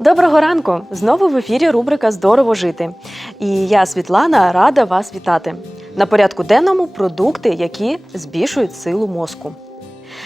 Доброго ранку! Знову в ефірі рубрика Здорово жити. І я, Світлана, рада вас вітати. На порядку денному продукти, які збільшують силу мозку.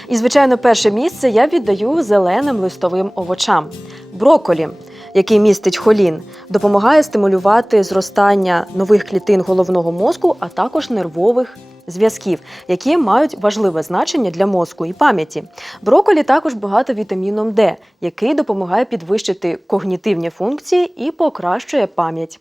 І, звичайно, перше місце я віддаю зеленим листовим овочам. Броколі, який містить холін, допомагає стимулювати зростання нових клітин головного мозку, а також нервових зв'язків, які мають важливе значення для мозку і пам'яті. Броколі також багато вітаміном Д, який допомагає підвищити когнітивні функції і покращує пам'ять.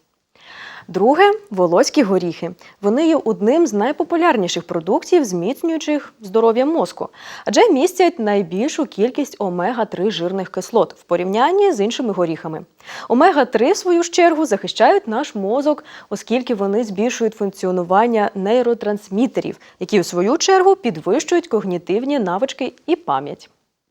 Друге волоські горіхи. Вони є одним з найпопулярніших продуктів, зміцнюючих здоров'я мозку, адже містять найбільшу кількість омега-3 жирних кислот в порівнянні з іншими горіхами. Омега-3, в свою чергу, захищають наш мозок, оскільки вони збільшують функціонування нейротрансмітерів, які, в свою чергу, підвищують когнітивні навички і пам'ять.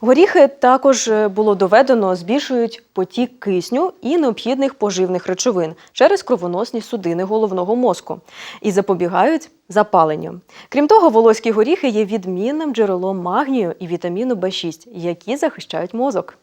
Горіхи також е, було доведено збільшують потік кисню і необхідних поживних речовин через кровоносні судини головного мозку і запобігають запаленню. Крім того, волоські горіхи є відмінним джерелом магнію і вітаміну В6, які захищають мозок.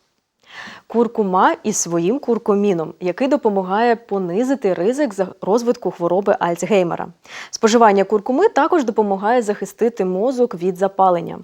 Куркума із своїм куркуміном, який допомагає понизити ризик розвитку хвороби Альцгеймера. Споживання куркуми також допомагає захистити мозок від запалення.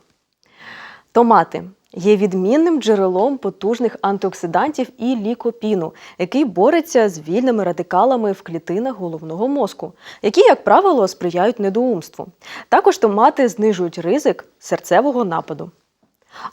Томати є відмінним джерелом потужних антиоксидантів і лікопіну, який бореться з вільними радикалами в клітинах головного мозку, які, як правило, сприяють недоумству. Також томати знижують ризик серцевого нападу.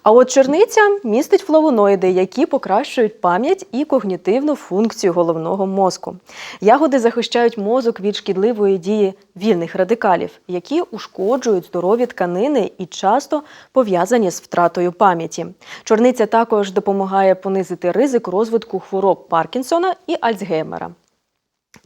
А от черниця містить флавоноїди, які покращують пам'ять і когнітивну функцію головного мозку. Ягоди захищають мозок від шкідливої дії вільних радикалів, які ушкоджують здорові тканини і часто пов'язані з втратою пам'яті. Чорниця також допомагає понизити ризик розвитку хвороб Паркінсона і Альцгеймера.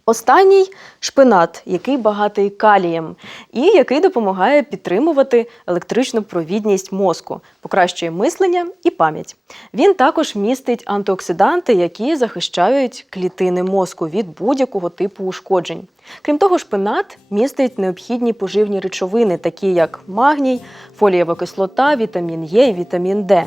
Останній шпинат, який багатий калієм, і який допомагає підтримувати електричну провідність мозку, покращує мислення і пам'ять. Він також містить антиоксиданти, які захищають клітини мозку від будь-якого типу ушкоджень. Крім того, шпинат містить необхідні поживні речовини, такі як магній, фолієва кислота, вітамін Е і вітамін Д.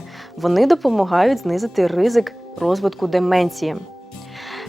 Вони допомагають знизити ризик розвитку деменції.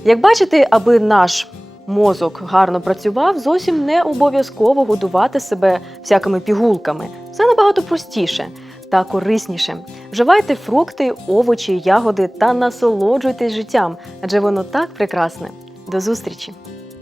Як бачите, аби наш мозок гарно працював, зовсім не обов'язково годувати себе всякими пігулками. Все набагато простіше та корисніше. Вживайте фрукти, овочі, ягоди та насолоджуйтесь життям, адже воно так прекрасне. До зустрічі!